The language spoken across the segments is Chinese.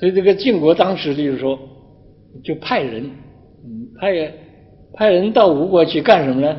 所以这个晋国当时就是说，就派人，嗯，派派人到吴国去干什么呢？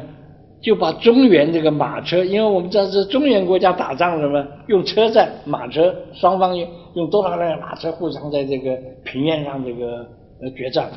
就把中原这个马车，因为我们知道是中原国家打仗什么，用车战马车，双方用用多少辆马车互相在这个平原上这个呃决战。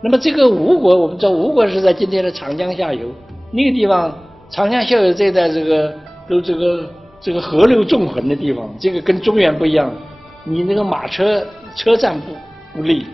那么这个吴国，我们知道吴国是在今天的长江下游那个地方，长江下游这一带这个都这个这个河流纵横的地方，这个跟中原不一样，你那个马车车站不不利，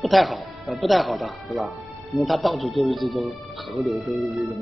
不太好，呃不太好打，是吧？因为它到处都是这种河流，都是这种。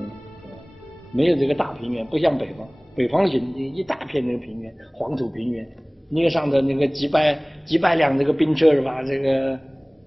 没有这个大平原，不像北方，北方型一大片那个平原，黄土平原，那个上头那个几百几百辆这个兵车是吧？这个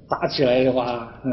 打起来的话，嗯，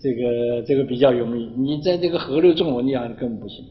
这个这个比较容易。你在这个河流纵横地方根本不行。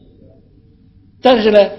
但是呢，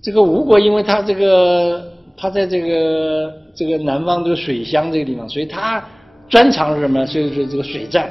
这个吴国因为它这个他在这个这个南方这个水乡这个地方，所以他专长是什么？所以说这个水战，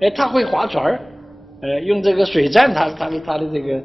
哎，他会划船儿。呃，用这个水战，他他的他的这个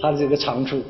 他的这个长处，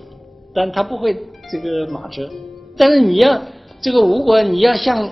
但他不会这个马车。但是你要这个吴国，你要向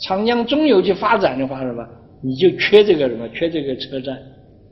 长江中游去发展的话，什么？你就缺这个什么？缺这个车站，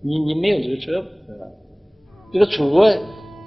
你你没有这个车，对吧？这个楚国是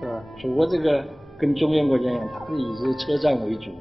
吧？楚国这个跟中原国家一样，它是以这个车站为主，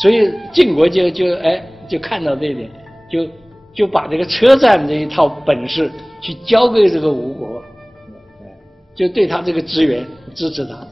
所以晋国就就哎就看到这一点，就。就把这个车站这一套本事去交给这个吴国，就对他这个支援支持他，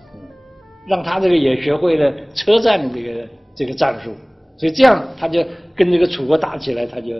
让他这个也学会了车站的这个这个战术，所以这样他就跟这个楚国打起来，他就，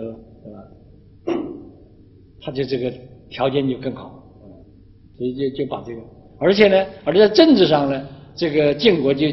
他就这个条件就更好，所以就就把这个，而且呢，而且在政治上呢，这个晋国就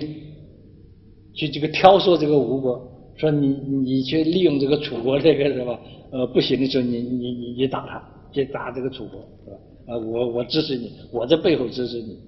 去这个挑唆这个吴国，说你你去利用这个楚国这个是吧？呃，不行的时候，你你你你打他，去打这个楚国，是吧？啊，我我支持你，我在背后支持你，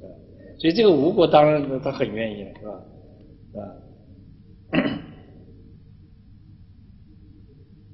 所以这个吴国当然他很愿意了，是吧？啊，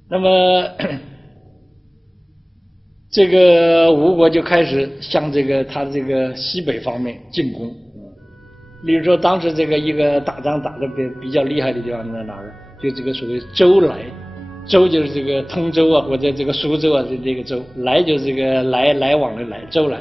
那么这个吴国就开始向这个他这个西北方面进攻，嗯例如说当时这个一个打仗打的比比较厉害的地方在哪儿？就这个所谓周来。州就是这个通州啊，或者这个苏州啊，这这个州来就是这个来来往的来，州来。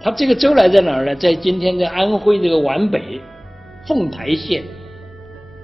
他这个州来在哪儿呢？在今天的安徽这个皖北凤台县。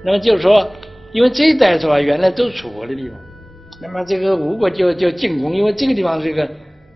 那么就是说，因为这一带是吧，原来都是楚国的地方。那么这个吴国就就进攻，因为这个地方是个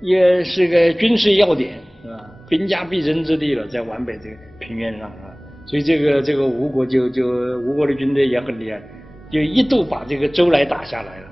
也是个军事要点，是吧？兵家必争之地了，在皖北这个平原上啊。所以这个这个吴国就就吴国的军队也很厉害，就一度把这个周来打下来了。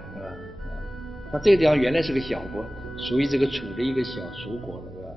他这个地方原来是个小国，属于这个楚的一个小属国了，是吧？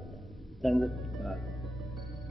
但是啊，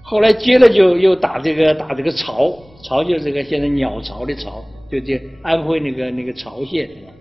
后来接着就又打这个打这个曹，曹就是这个现在鸟巢的巢，就这安徽那个那个巢县是吧？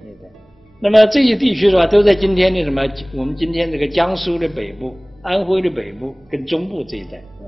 那，么这些地区的话，都在今天的什么？我们今天这个江苏的北部、安徽的北部跟中部这一带，啊？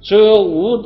所以吴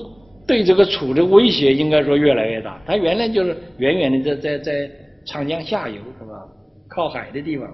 对这个楚的威胁应该说越来越大。他原来就是远远的在在在长江下游，是吧？靠海的地方，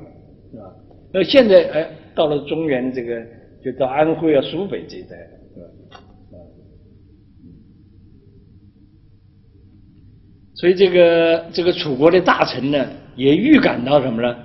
是吧？那现在哎，到了中原这个，就到安徽啊、苏北这一带，是吧？啊，所以这个这个楚国的大臣呢，也预感到什么呢？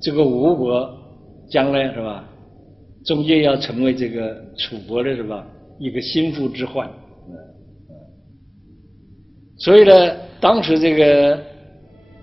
这个吴国将来是吧，终究要成为这个楚国的是吧一个心腹之患，所以呢，当时这个。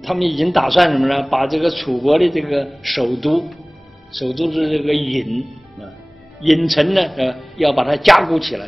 他们已经打算什么呢？把这个楚国的这个首都，首都是这个郢啊，郢城呢，呃，要把它加固起来。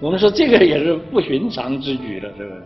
我们说这个也是不寻常之举了，是不是？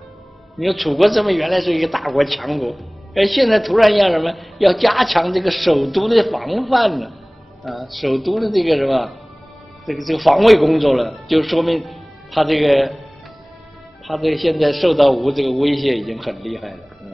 你说楚国这么原来是一个大国强国，哎，现在突然要什么？要加强这个首都的防范了，啊，首都的这个什么，这个这个防卫工作了，就说明他这个，他这个现在受到吴这个威胁已经很厉害了。嗯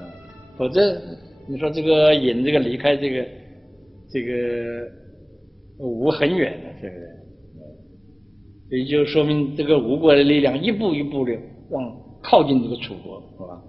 否则，你说这个引这个离开这个这个吴很远的，对不对？所以就说明这个吴国的力量一步一步的往靠近这个楚国，是吧？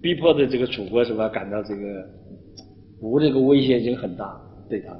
逼迫的这个楚国是吧？感到这个吴这个威胁已经很大，对他。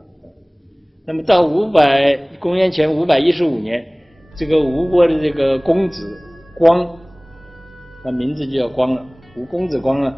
那么到五百公元前五百一十五年，这个吴国的这个公子光，他名字就叫光了。吴公子光啊，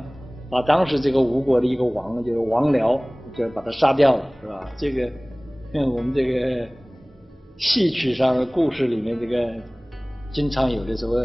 把当时这个吴国的一个王，就是王僚，就把他杀掉了，是吧？这个我们这个戏曲上的故事里面，这个经常有的时候，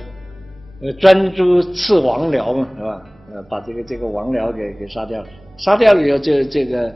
呃，专诸刺王僚嘛，是吧？呃，把这个这个王僚给给杀掉了，杀掉了以后，就这个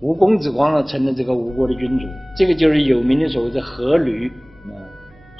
吴公子光呢，成了这个吴国的君主，这个就是有名的所谓的阖闾啊，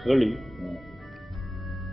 阖闾。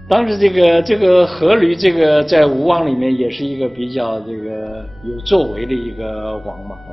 当时这个这个阖闾这个在吴王里面也是一个比较这个有作为的一个王嘛，啊，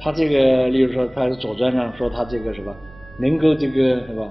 他这个例如说他《左传》上说他这个什么能够这个是吧，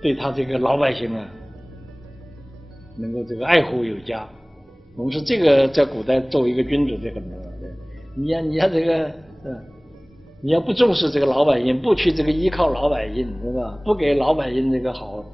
对他这个老百姓啊，能够这个爱护有加，我们说这个在古代作为一个君主这很重要，你要你要这个嗯，你要不重视这个老百姓，不去这个依靠老百姓是吧，不给老百姓这个好。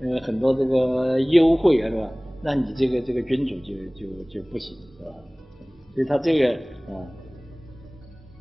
呃，很多这个优惠啊，是吧？那你这个这个君主就就就不行，是吧？所以他这个啊，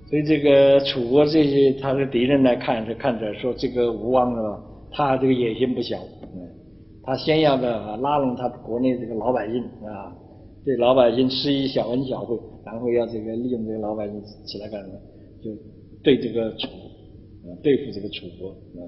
所以这个楚国这些他的敌人来看是看着说这个吴王啊，他这个野心不小，他先要的拉拢他国内这个老百姓啊，对老百姓施以小恩小惠，然后要这个利用这个老百姓起来干什么？就对这个楚啊，对付这个楚国啊。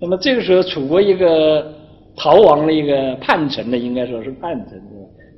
那么这个时候，楚国一个逃亡的一个叛臣呢，应该说是叛臣，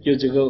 就这个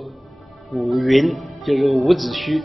伍云，就是伍子胥。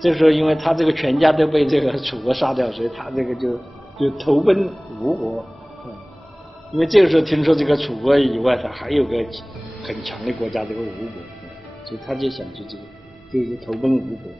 这时候，因为他这个全家都被这个楚国杀掉，所以他这个就就投奔吴国。因为这个时候听说这个楚国以外，他还有个很强的国家，这个吴国，所以他就想去这个，就是投奔吴国，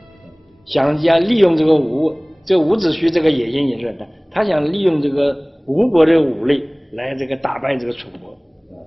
想要利用这个吴，这伍子胥这个野心也是很大，他想利用这个。吴国的武力来这个打败这个楚国啊，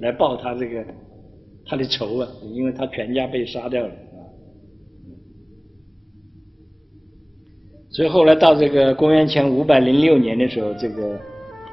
来报他这个他的仇啊，因为他全家被杀掉了。所以后来到这个公元前五百零六年的时候，这个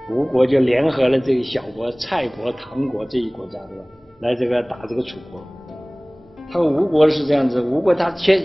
吴国就联合了这个小国蔡国、唐国这一国家，对吧？来这个打这个楚国。他吴国是这样子，吴国他先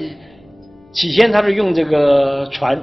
起先他是用这个船，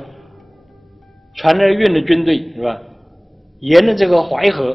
船来运的军队，是吧？沿着这个淮河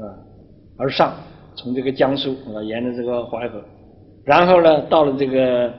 啊而上，从这个江苏啊沿着这个淮河，然后呢到了这个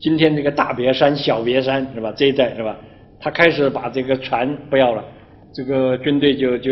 今天这个大别山、小别山是吧？这一带是吧？他开始把这个船不要了，这个军队就就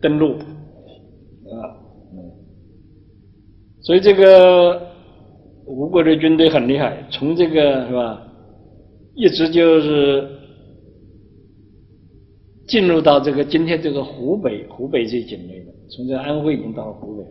登陆。啊，所以这个吴国的军队很厉害，从这个是吧，一直就是。进入到这个今天这个湖北湖北这境内的，从这安徽已经到湖北了，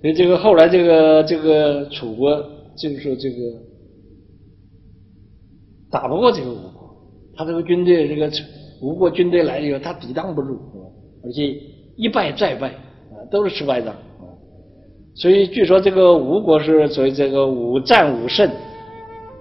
所以这个后来这个这个楚国就是说这个打不过这个吴国，他这个军队这个吴国军队来了以后，他抵挡不住，而且一败再败啊，都是失败仗。所以据说这个吴国是属于这个五战五胜，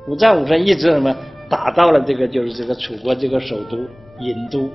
五战五胜一直什么？打到了这个就是这个楚国这个首都郢都，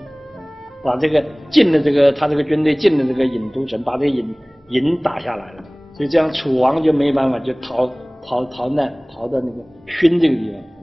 把这个进了这个他这个军队进了这个郢都城，把这个郢郢打下来了，所以这样楚王就没办法，就逃逃逃难，逃到那个熏这个地方。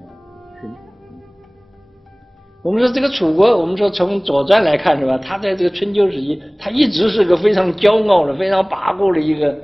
我们说这个楚国，我们说从左传来看是吧？他在这个春秋时期，他一直是个非常骄傲的、非常跋扈的一个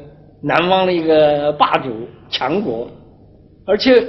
南方的一个霸主强国，而且。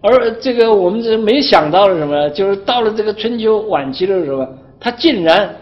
而这个我们这没想到的什么，就是到了这个春秋晚期的时候，他竟然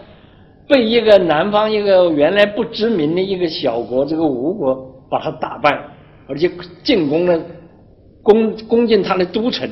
被一个南方一个原来不知名的一个小国，这个吴国把他打败，而且进攻了，攻攻进他的都城。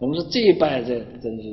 我们说这一败，这真是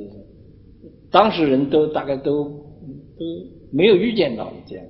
当时人都大概都都没有预见到的这样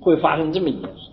会发生这么一件事，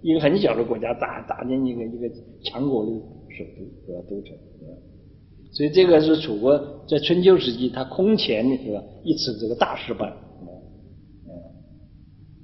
一个很小的国家打打进一个一个强国的首都，吧？都城。所以这个是楚国在春秋时期他空前的是吧一次这个大失败，嗯，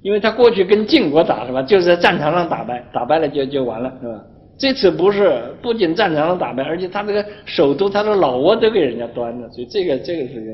因为他过去跟晋国打是吧，就是在战场上打败，打败了就就完了是吧？这次不是，不仅战场上打败，而且他这个首都他的老窝都给人家端了，所以这个这个是个，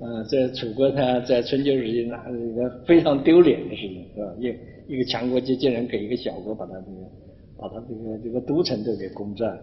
呃，在楚国他在春秋时期那是一个非常丢脸的事情是吧？一一个强国就竟然给一个小国把他这个把他这个这个都城都给攻占。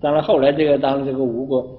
当然，后来这个当然这个吴国，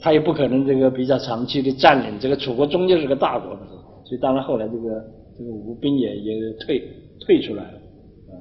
他也不可能这个比较长期的占领这个楚国，终究是个大国的，所以当然后来这个这个吴兵也也退退出来了，啊。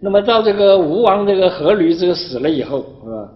那么到这个吴王这个阖闾这个死了以后，是吧？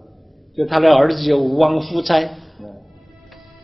就他的儿子叫吴王夫差，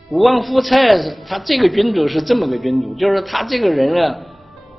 吴王夫差他这个君主是这么个君主，就是他这个人啊，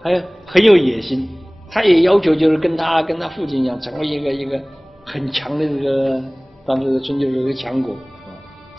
还很有野心，他也要求就是跟他跟他父亲一样，成为一个一个很强的这个当时的春秋这个强国，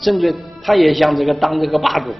甚至他也想这个当这个霸主，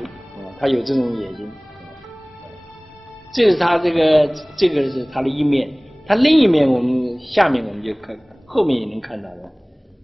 他有这种野心，这是他这个这个是他的一面，他另一面我们下面我们就看后面也能看到的，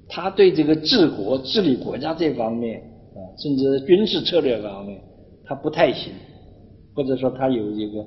他对这个治国治理国家这方面啊。甚至军事策略方面，他不太行，或者说他有一个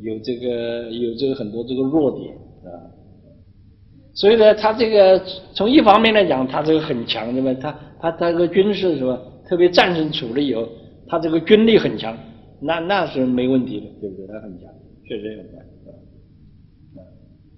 有这个有这个很多这个弱点啊。所以呢，他这个从一方面来讲，他这个很强，对吧？他他他这个军事是吧？特别战胜楚了以后，他这个军力很强，那那是没问题的，对不对？他很强，确实很强。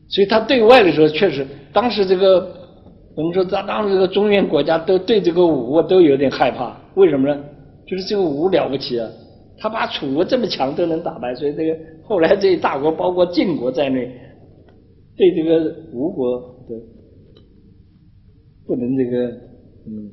所以他对外的时候，确实当时这个我们说，他当时这个中原国家都对这个吴都有点害怕。为什么呢？就是这个吴了不起啊，他把楚国这么强都能打败，所以这个后来这些大国，包括晋国在内，对这个吴国的不能这个嗯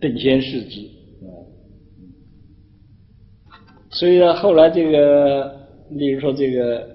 等闲视之啊。所以呢，后来这个，例如说这个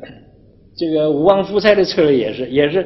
这个吴王夫差的策略也是也是。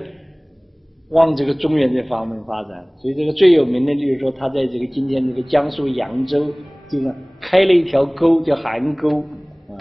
往这个中原这方面发展，所以这个最有名的就是说，他在这个今天这个江苏扬州，就是开了一条沟，叫邗沟啊。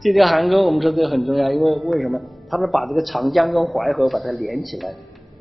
这条邗沟我们说这个很重要，因为为什么？他是把这个长江跟淮河把它连起来。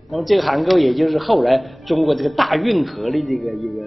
那么这个邗沟也就是后来中国这个大运河的这个一个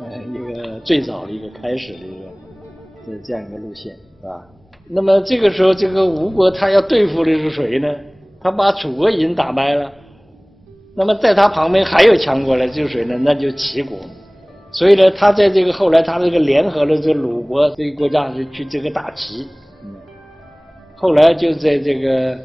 呃一个最早的一个开始的一个这这样一个路线，是吧？那么这个时候，这个吴国他要对付的是谁呢？他把楚国已经打败了。那么在他旁边还有强国呢，就是谁呢？那就齐国。所以呢，他在这个后来，他这个联合了这个鲁国这个国家，就去这个打齐。后来就在这个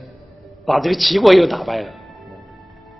把这个齐国又打败了。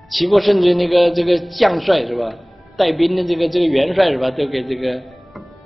齐国甚至那个这个将帅是吧，带兵的这个这个元帅是吧，都给这个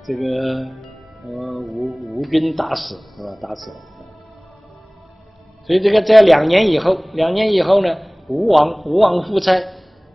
这个呃吴吴军打死是吧？打死了。所以这个在两年以后，两年以后呢？吴王吴王夫差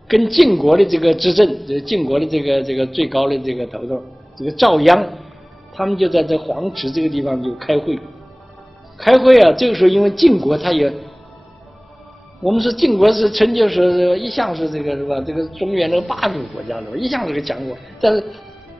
跟晋国的这个执政，就是晋国的这个这个最高的这个头头，这个赵鞅，他们就在这黄池这个地方就开会。开会啊，这个时候因为晋国他也，我们说晋国是春秋时候一向是这个是吧？这个中原的霸主国家是吧？一向是个强国，但是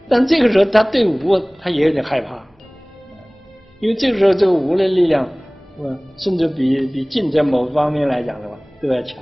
但这个时候他对吴他也有点害怕，因为这个时候这个吴的力量，嗯？甚至比比晋在某方面来讲的话。都要强，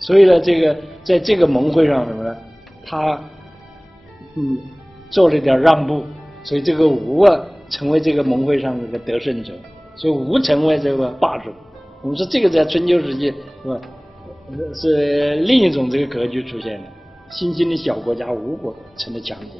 所以呢，这个在这个盟会上什么呢？他嗯做了点让步，所以这个吴啊成为这个盟会上这个得胜者，所以吴成为这个霸主。我们说这个在春秋时期是吧？是另一种这个格局出现的，新兴的小国家吴国成了强国，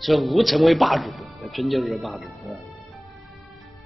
所以吴成为霸主，春秋是霸主是吧？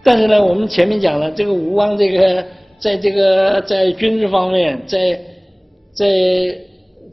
但是呢，我们前面讲了这个吴王这个。在这个在军事方面，在在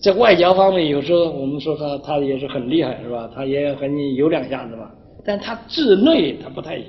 在外交方面，有时候我们说他他也是很厉害，是吧？他也很有两下子嘛。但他治内他不太行，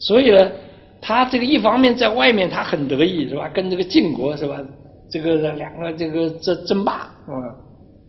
所以呢，他这个一方面在外面他很得意，是吧？跟这个晋国是吧？这个两个这个争争霸，啊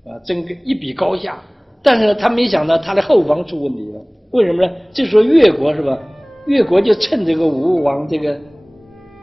啊争个一比高下。但是呢，他没想到他的后方出问题了。为什么呢？这时候越国是吧？越国就趁这个吴王这个。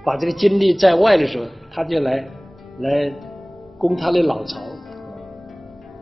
把这个精力在外的时候，他就来来攻他的老巢，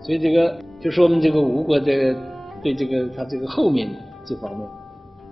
所以这个就说明这个吴国的对这个他这个后面这方面，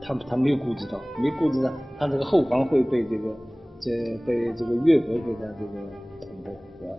他他没有顾及到，没顾及到他这个后方会被这个这被这个越国给他这个捅破，是吧？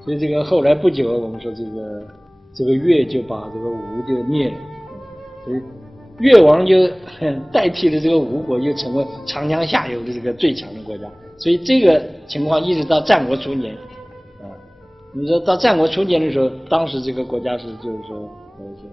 所以这个后来不久，我们说这个这个越就把这个吴就灭了，所以。越王就代替了这个吴国，又成为长江下游的这个最强的国家。所以这个情况一直到战国初年，啊，你说到战国初年的时候，当时这个国家是就是说，是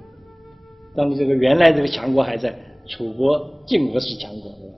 当时这个原来这个强国还在，楚国、晋国是强国，是吧？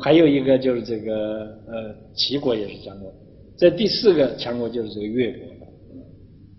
还有一个就是这个呃齐国也是强国，这第四个强国就是这个越国，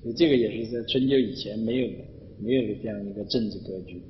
所以这个也是在春秋以前没有的，没有的这样一个政治格局。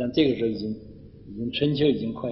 但这个时候已经，已经春秋已经快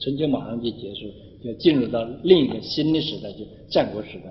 春秋马上就结束，就进入到另一个新的时代，就战国时代。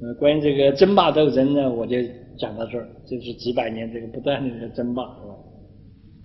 呃，关于这个争霸斗争呢，我就讲到这儿，就是几百年这个不断的这个争霸，是吧？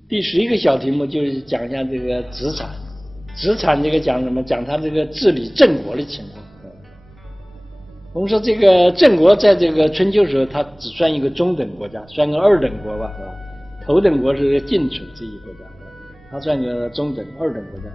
第十一个小题目就是讲一下这个子产，子产这个讲什么？讲他这个治理郑国的情况。我们说这个郑国在这个春秋时候，它只算一个中等国家，算个二等国吧，是吧？头等国是晋楚这一国家，它算个中等二等国家，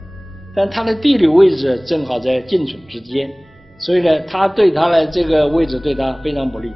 但它的地理位置正好在晋楚之间。所以呢，他对他的这个位置对他非常不利，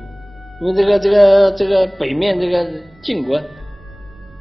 因为这个这个这个北面这个晋国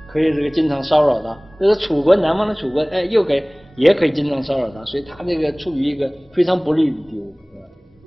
可以这个经常骚扰他，这个楚国南方的楚国哎又给也可以经常骚扰他，所以他这个处于一个非常不利的地位，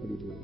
不利地位。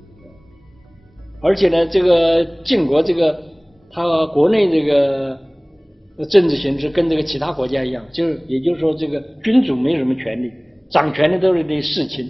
而且呢，这个晋国这个他国内这个政治形势跟这个其他国家一样，就是也就是说这个君主没有什么权利，掌权的都是这世卿。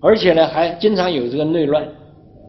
而且呢，还经常有这个内乱，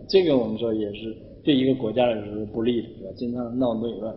这个我们说也是对一个国家来说是不利的，经常闹内乱，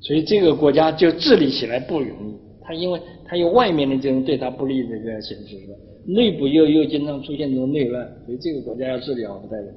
所以这个国家就治理起来不容易。它因为它有外面的这种对它不利的这个形势，是吧？内部又又经常出现这种内乱，所以这个国家要治理好不太容易。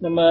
那么，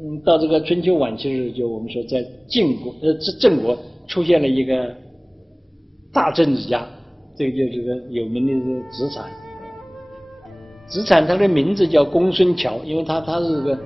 嗯，到这个春秋晚期的时候，就我们说在晋国呃郑郑国出现了一个大政治家，这个就是个有名的这个子产。子产他的名字叫公孙乔，因为他他是个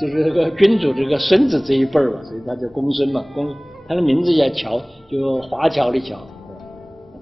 就是这个君主这个孙子这一辈儿嘛，所以他叫公孙嘛。公他的名字叫乔，就华侨的侨。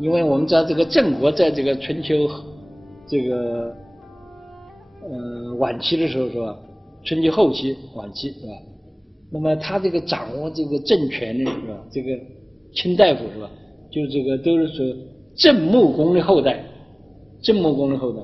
因为我们知道这个郑国在这个春秋这个呃晚期的时候是吧？春秋后期晚期是吧？那么他这个掌握这个政权的是吧？这个卿大夫是吧？就这个都是说郑穆公的后代，郑穆公的后代。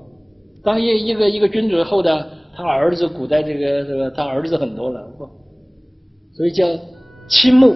当一一个一个君主的后代，他儿子古代这个这个他儿子很多了，所以叫亲穆，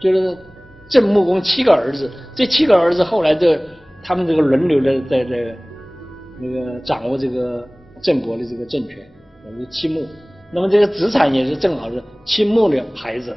就是郑穆公七个儿子，这七个儿子后来这他们这个轮流的在这那个掌握这个郑国的这个政权，是七穆。那么这个子产也是正好是亲穆的孩子，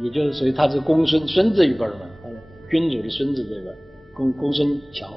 也就是属于他是公孙孙子一辈嘛，他是君主的孙子这个公公孙乔。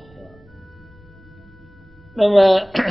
那么，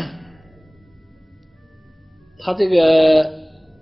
他这个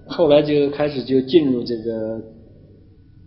后来就开始就进入这个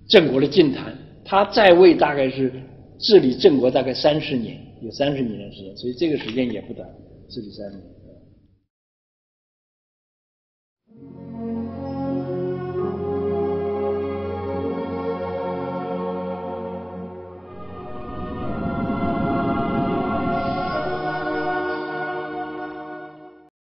郑国的政坛。他在位大概是治理郑国大概三十年，有三十年的时间，所以这个时间也不短，治理三十年。